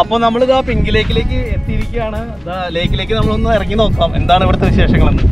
അപ്പോൾ നമ്മൾ ഇതാ പിങ്ക് ലേക്കിലേക്ക് എത്തിയിരിക്കുകയാണ് ലേക്കിലേക്ക് നമ്മളൊന്ന് ഇറങ്ങി നോക്കാം. എന്താണ് ഇവിടുത്തെ വിശേഷങ്ങളെന്ന്?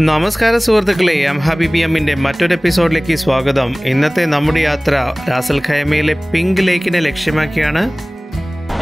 നമസ്കാരം സുഹൃത്തുക്കളെ എം ഹബീബി എമ്മിന്റെ മറ്റൊരു എപ്പിസോഡിലേക്ക് സ്വാഗതം. ഇന്നത്തെ നമ്മുടെ യാത്ര റാസൽ ഖൈമയിലെ പിങ്ക് ലേക്കിനെ ലക്ഷ്യമാക്കിയാണ്.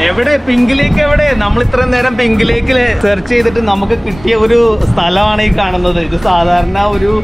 എവിടെ? പിങ്ക് ലേക്ക് എവിടെ? നമ്മൾ ഇത്രയും നേരം പിങ്ക് ലേക്കിൽ സെർച്ച് ചെയ്തിട്ട് നമുക്ക് കിട്ടിയ ഒരു സ്ഥലമാണ് ഈ കാണുന്നത്. ഇത് സാധാരണ ഒരു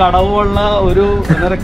കടവുള്ള ഒരു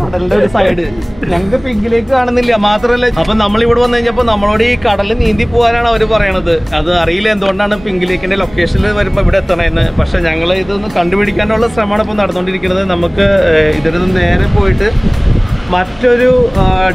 കടലിന്റെ ഒരു സൈഡ് ഞങ്ങൾക്ക് പിങ്കിലേക്ക് കാണുന്നില്ല മാത്രല്ല. അപ്പൊ നമ്മൾ ഇവിടെ വന്നു കഴിഞ്ഞപ്പോ നമ്മളോട് ഈ കടൽ നീന്തി പോകാനാണ് അവർ പറയണത്. അത് അറിയില്ല എന്തുകൊണ്ടാണ് പിങ്കിലേക്കിന്റെ ലൊക്കേഷനിൽ വരുമ്പോൾ ഇവിടെ എത്തണേന്ന്. പക്ഷെ ഞങ്ങൾ ഇതൊന്ന് കണ്ടുപിടിക്കാനുള്ള ശ്രമമാണ് ഇപ്പോൾ നടന്നുകൊണ്ടിരിക്കുന്നത്. നമുക്ക് ഇതിൽ നേരെ പോയിട്ട് മറ്റൊരു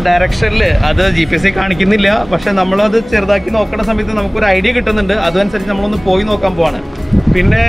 ഡയറക്ഷനിൽ അത് ജി പി എസ് സി കാണിക്കുന്നില്ല. പക്ഷെ നമ്മളത് ചെറുതാക്കി നോക്കുന്ന സമയത്ത് നമുക്കൊരു ഐഡിയ കിട്ടുന്നുണ്ട്. അതനുസരിച്ച് നമ്മളൊന്ന് പോയി നോക്കാൻ പോവാണ്. പിന്നെ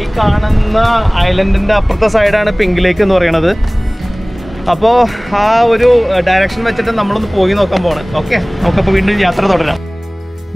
ഈ കാണുന്ന ഐലൻഡിന്റെ അപ്പുറത്തെ സൈഡാണ് പിങ്ക് ലേക്ക് എന്ന് പറയുന്നത് അപ്പോൾ ആ ഒരു ഡയറക്ഷൻ വെച്ചിട്ട് നമ്മളൊന്ന് പോയി നോക്കാൻ പോകണം ഓക്കെ? നമുക്കപ്പോൾ വീണ്ടും യാത്ര തുടരാം.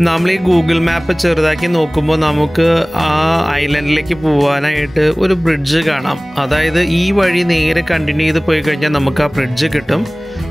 നമ്മൾ ഈ ഗൂഗിൾ മാപ്പ് ചെറുതാക്കി നോക്കുമ്പോൾ നമുക്ക് ആ ഐലൻഡിലേക്ക് പോകാനായിട്ട് ഒരു ബ്രിഡ്ജ് കാണാം. അതായത് ഈ വഴി നേരെ കണ്ടിന്യൂ ചെയ്ത് പോയി കഴിഞ്ഞാൽ നമുക്ക് ആ ബ്രിഡ്ജ് കിട്ടും.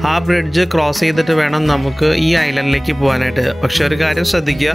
ആ ബ്രിഡ്ജ് ക്രോസ് ചെയ്തിട്ട് വേണം നമുക്ക് ഈ ഐലൻഡിലേക്ക് പോകാനായിട്ട് പക്ഷെ ഒരു കാര്യം ശ്രദ്ധിക്കുക.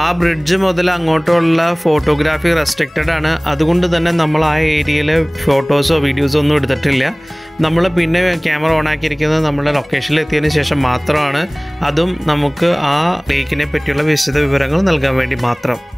ആ ബ്രിഡ്ജ് മുതൽ അങ്ങോട്ടുള്ള ഫോട്ടോഗ്രാഫി റെസ്ട്രിക്റ്റഡ് ആണ്. അതുകൊണ്ട് തന്നെ നമ്മൾ ആ ഏരിയയിൽ ഫോട്ടോസോ വീഡിയോസോ ഒന്നും എടുത്തിട്ടില്ല. നമ്മൾ പിന്നെ ക്യാമറ ഓൺ ആക്കിയിരിക്കുന്നത് നമ്മുടെ ലൊക്കേഷനിൽ എത്തിയതിന് ശേഷം മാത്രമാണ്. അതും നമുക്ക് ആ ലേക്കിനെ പറ്റിയുള്ള വിശദ വിവരങ്ങൾ നൽകാൻ വേണ്ടി മാത്രം.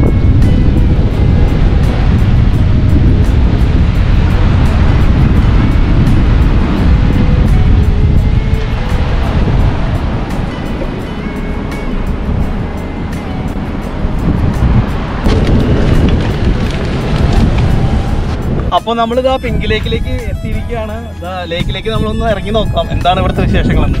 അപ്പോൾ നമ്മൾ ഇതാ പിങ്ക് ലേക്കിലേക്ക് എത്തിയിരിക്കുകയാണ്. ഇതാ ലേക്കിലേക്ക് നമ്മളൊന്ന് ഇറങ്ങി നോക്കാം. എന്താണ് ഇവിടുത്തെ വിശേഷങ്ങളെന്ന്.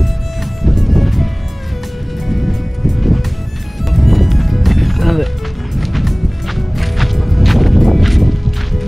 അതെ.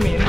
മീൻ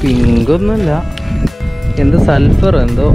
പിങ്കൊന്നുമല്ല എന്ത് സൾഫർ എന്തോ?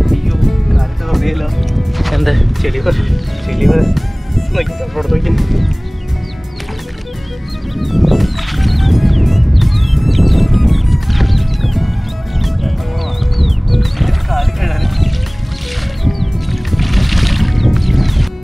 എന്താ? ചെളി ചെളി നോക്കി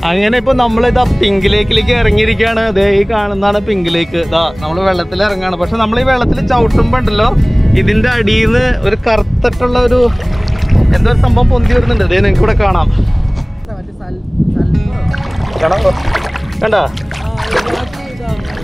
അങ്ങനെ ഇപ്പൊ നമ്മളിതാ പിങ്ക് ലേക്കിലേക്ക് ഇറങ്ങിയിരിക്കുകയാണ്. ദേ ഈ കാണുന്നതാണ് പിങ്ക് ലേക്ക് ഇതാ നമ്മൾ വെള്ളത്തിൽ ഇറങ്ങാണ് പക്ഷെ നമ്മൾ ഈ വെള്ളത്തിൽ ചവിട്ടുമ്പോ ഉണ്ടല്ലോ ഇതിന്റെ അടിയിൽ നിന്ന് ഒരു കറുത്തിട്ടുള്ള ഒരു എന്തോ ഒരു സംഭവം പൊന്തി വരുന്നുണ്ട്. ദേ നിങ്ങൾക്ക് ഇവിടെ കാണാം. കണ്ട?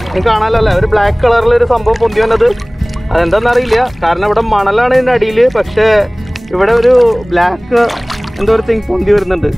നിങ്ങൾക്ക് കാണാലോ അല്ലേ? ഒരു ബ്ലാക്ക് കളറിൽ ഒരു സംഭവം പൊന്തി വന്നത്. അതെന്താണെന്നറിയില്ല കാരണം ഇവിടെ മണലാണ് ഇതിന്റെ അടിയിൽ പക്ഷേ ഇവിടെ ഒരു ബ്ലാക്ക് എന്തോ ഒരു തിങ് പൊന്തി വരുന്നുണ്ട്.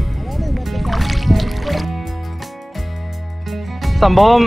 സംഭവം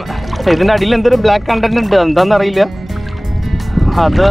ഇതിന്റെ അടിയിൽ എന്തൊരു ബ്ലാക്ക് കണ്ടന്റ് ഉണ്ട്? എന്താണെന്ന് അറിയില്ല അത്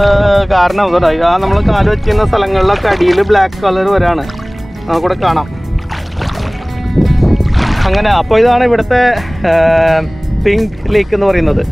കാരണം. ആ നമ്മൾ കാൽ വെച്ചിരുന്ന സ്ഥലങ്ങളിലൊക്കെ അടിയിൽ ബ്ലാക്ക് കളർ വരാണ്. നമുക്കിവിടെ കാണാം. അങ്ങനെ അപ്പോൾ ഇതാണ് ഇവിടുത്തെ പിങ്ക് ലേക്ക് എന്ന് പറയുന്നത്.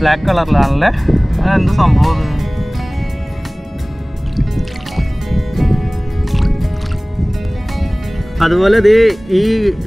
ബ്ലാക്ക് കളറിലാണല്ലേ അതെന്ത് സംഭവം അതുപോലെ ഇത് ഈ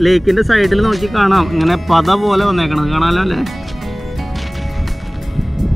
ലേക്കിന്റെ സൈഡിൽ നോക്കി കാണാം. ഇങ്ങനെ പത പോലെ വന്നേക്കണത്. കാണാലോ അല്ലേ?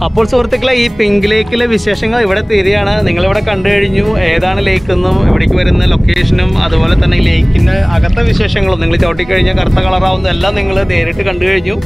അപ്പോൾ സുഹൃത്തുക്കളെ ഈ പിങ്ക് ലേക്കിലെ വിശേഷങ്ങൾ ഇവിടെ തീരുകയാണ്. നിങ്ങളിവിടെ കണ്ടു കഴിഞ്ഞു ഏതാണ് ലേക്ക് എന്നും ഇവിടേക്ക് വരുന്ന ലൊക്കേഷനും അതുപോലെ തന്നെ ലേക്കിന്റെ അകത്തെ വിശേഷങ്ങളും. നിങ്ങൾ ചവിട്ടിക്കഴിഞ്ഞാൽ കറുത്ത കളറാവുന്ന എല്ലാം നിങ്ങൾ നേരിട്ട് കണ്ടു കഴിഞ്ഞു.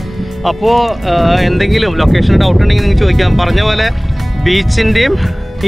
അപ്പോൾ എന്തെങ്കിലും ലൊക്കേഷൻ ഡൗട്ട് ഉണ്ടെങ്കിൽ നിങ്ങൾ ചോദിക്കാം. പറഞ്ഞ പോലെ ബീച്ചിന്റെയും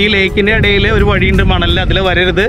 ഈ ലേക്കിന്റെ ഇടയിൽ ഒരു വഴിയുണ്ട് മണലിൽ അതിൽ വരരുത്.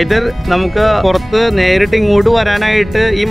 ഐതർ നമുക്ക് പുറത്ത് നേരിട്ട് ഇങ്ങോട്ട് വരാനായിട്ട് ഈ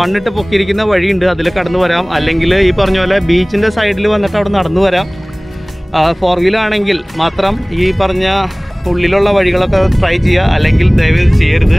മണ്ണിട്ട് പൊക്കിയിരിക്കുന്ന വഴിയുണ്ട് അതിൽ കടന്നു വരാം. അല്ലെങ്കിൽ ഈ പറഞ്ഞ പോലെ ബീച്ചിന്റെ സൈഡിൽ വന്നിട്ട് അവിടെ നടന്നു വരാം. ഫോർ വീലാണെങ്കിൽ മാത്രം ഈ പറഞ്ഞ ഉള്ളിലുള്ള വഴികളൊക്കെ ട്രൈ ചെയ്യുക. അല്ലെങ്കിൽ ദയവ് ചെയ്യരുത്.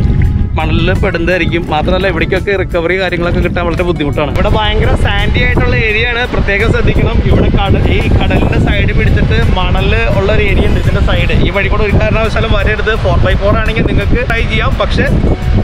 മണലിൽ പെടുന്നതായിരിക്കും. മാത്രമല്ല ഇവിടേക്കൊക്കെ റിക്കവറി കാര്യങ്ങളൊക്കെ കിട്ടാൻ വളരെ ബുദ്ധിമുട്ടാണ്. ഇവിടെ ഭയങ്കര സാൻഡി ആയിട്ടുള്ള ഏരിയയാണ് പ്രത്യേകം ശ്രദ്ധിക്കണം. ഇവിടെ കടൽ ഈ പിടിച്ചിട്ട് മണൽ ഉള്ള ഒരു ഏരിയ ഉണ്ട് ഇതിന്റെ സൈഡ് ഈ വഴി കൂടെ ഒരു കാരണവശാലും വരരുത്. ഫോർ ബൈ ഫോർ ആണെങ്കിൽ നിങ്ങൾക്ക് ട്രൈ ചെയ്യാം. പക്ഷെ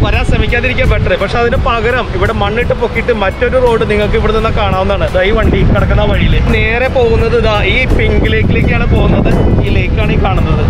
വരാൻ ശ്രമിക്കാതിരിക്കാൻ ബെറ്റർ പക്ഷെ അതിന് പകരം ഇവിടെ മണ്ണിട്ട് പൊക്കിയിട്ട് മറ്റൊരു റോഡ് നിങ്ങൾക്ക് ഇവിടെ നിന്ന് കാണാവുന്നതാണ്. ഈ വണ്ടി കിടക്കുന്ന വഴിയിൽ നേരെ പോകുന്നത് ഇതാ ഈ പിങ്ക് ലേക്കിലേക്കാണ് പോകുന്നത്. ഈ ലേക്കാണ് ഈ കാണുന്നത്.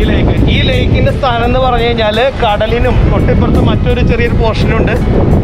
ഈ ലേക്ക് ഈ ലേക്കിന്റെ സ്ഥാനം എന്ന് പറഞ്ഞു കഴിഞ്ഞാൽ കടലിനും തൊട്ടിപ്പുറത്ത് മറ്റൊരു ചെറിയൊരു പോർഷനുണ്ട്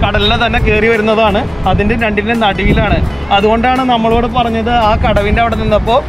കടലിനെ തന്നെ കയറി വരുന്നതാണ്. അതിന്റെ രണ്ടിന്റെ നടുവിലാണ്. അതുകൊണ്ടാണ് നമ്മളോട് പറഞ്ഞത് ആ കടവിന്റെ അവിടെ നിന്നപ്പോൾ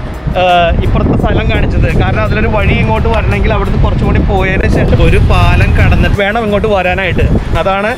ഇപ്പുറത്തെ സ്ഥലം കാണിച്ചത്. കാരണം അതിലൊരു വഴി ഇങ്ങോട്ട് വരണമെങ്കിൽ അവിടുന്ന് കുറച്ചും കൂടി പോയതിന് ശേഷം ഒരു പാലം കടന്നിട്ട് വേണം ഇങ്ങോട്ട് വരാനായിട്ട്. അതാണ്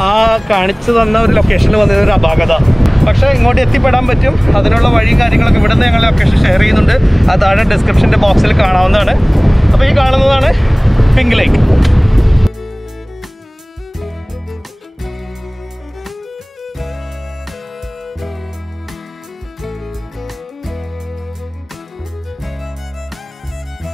ആ കാണിച്ചു തന്ന ഒരു ലൊക്കേഷനിൽ വന്നത് ഒരു അപാകത. പക്ഷേ ഇങ്ങോട്ട് എത്തിപ്പെടാൻ പറ്റും. അതിനുള്ള വഴിയും കാര്യങ്ങളൊക്കെ ഇവിടുന്ന് ഞങ്ങൾ ലൊക്കേഷൻ ഷെയർ ചെയ്യുന്നുണ്ട്. അത് താഴെ ഡിസ്ക്രിപ്ഷന്റെ ബോക്സിൽ കാണാവുന്നതാണ്. അപ്പോൾ ഈ കാണുന്നതാണ്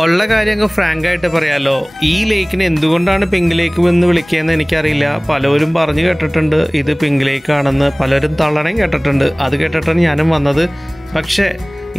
ഉള്ള കാര്യം അങ്ങ് ഫ്രാങ്ക് ആയിട്ട് പറയാലോ. ഈ ലേക്കിനെ എന്തുകൊണ്ടാണ് പിങ്ക് ലേക്ക് എന്ന് വിളിക്കുകയെന്ന് എനിക്കറിയില്ല. പലരും പറഞ്ഞു കേട്ടിട്ടുണ്ട് ഇത് പിങ്ക് ലേക്ക് ആണെന്ന് പലരും തള്ളണയും കേട്ടിട്ടുണ്ട്. അത് കേട്ടിട്ടാണ് ഞാനും വന്നത്. പക്ഷേ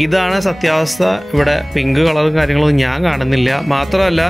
ഇതാണ് സത്യാവസ്ഥ. ഇവിടെ പിങ്ക് കളറും കാര്യങ്ങളൊന്നും ഞാൻ കാണുന്നില്ല. മാത്രമല്ല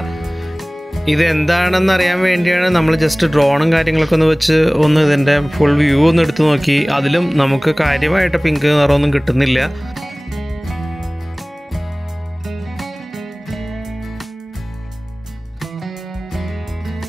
ഇതെന്താണെന്ന് അറിയാൻ വേണ്ടിയാണ് നമ്മൾ ജസ്റ്റ് ഡ്രോണും കാര്യങ്ങളൊക്കെ ഒന്ന് വെച്ച് ഒന്ന് ഇതിന്റെ ഫുൾ വ്യൂ ഒന്ന് എടുത്തു നോക്കി. അതിലും നമുക്ക് കാര്യമായിട്ട് പിങ്ക് നിറമൊന്നും കിട്ടുന്നില്ല.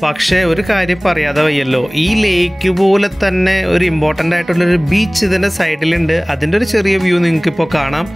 പക്ഷേ ഒരു കാര്യം പറയാതെ വയ്യല്ലോ. ഈ ലേക്ക് പോലെ തന്നെ ഒരു ഇമ്പോർട്ടന്റ് ആയിട്ടുള്ളൊരു ബീച്ച് ഇതിന്റെ സൈഡിലുണ്ട് അതിന്റെ ഒരു ചെറിയ വ്യൂ നിങ്ങൾക്ക് ഇപ്പോൾ കാണാം.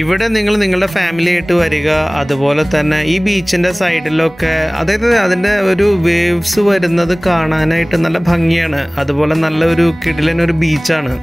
ഇവിടെ നിങ്ങൾ നിങ്ങളുടെ ഫാമിലി ആയിട്ട് വരിക. അതുപോലെ തന്നെ ഈ ബീച്ചിന്റെ സൈഡിലൊക്കെ അതായത് അതിന്റെ ഒരു വേവ്സ് വരുന്നത് കാണാനായിട്ട് നല്ല ഭംഗിയാണ്. അതുപോലെ നല്ലൊരു കിടിലൻ ഒരു ബീച്ചാണ്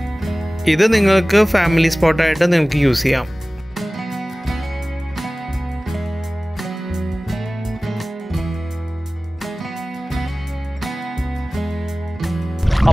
ഇത് നിങ്ങൾക്ക് ഫാമിലി സ്പോട്ടായിട്ട് നിങ്ങൾക്ക് യൂസ് ചെയ്യാം.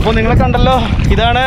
അപ്പോൾ നിങ്ങളെ കണ്ടല്ലോ ഇതാണ്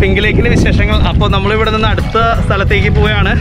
പിങ്ക് ലേക്കിന്റെ വിശേഷങ്ങൾ അപ്പോൾ നമ്മളിവിടെ നിന്ന് അടുത്ത സ്ഥലത്തേക്ക് പോവുകയാണ്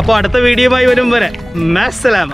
അപ്പോൾ അടുത്ത വീഡിയോയുമായി വരും വരെ മാസ്സലാമ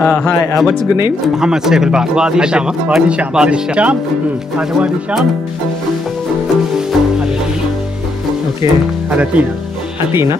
Uh, hi, uh, what's your name? Muhammad Saif al Baq. Wadi Sham. Wadi Sham. Wadi Sham. Sham. Hmm. Wadi Sham. Okay. Halatina. അത്തീന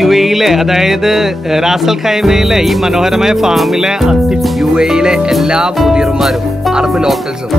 യു എയിലെ അതായത് റാസൽ ഖൈമയിലെ ഈ മനോഹരമായ ഫാമിലെ യു എയിലെ എല്ലാ പുതിയർമാരും അറബ് ലോക്കൽസും.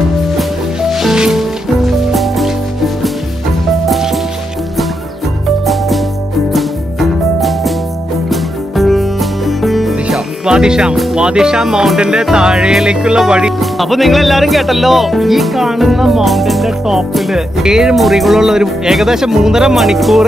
വാദിഷാം വാദിഷാം മൗണ്ടന്റെ താഴേലേക്കുള്ള വഴി. അപ്പൊ നിങ്ങൾ എല്ലാരും കേട്ടല്ലോ ഈ കാണുന്ന മൗണ്ടന്റെ ടോപ്പിൽ ഏഴ് മുറികളുള്ള ഒരു ഏകദേശം മൂന്നര മണിക്കൂർ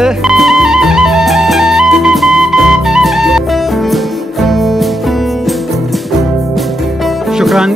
ശുക്രാൻ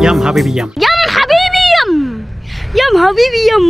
യം യം യം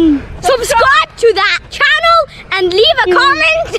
subscribe to channel and leave a comment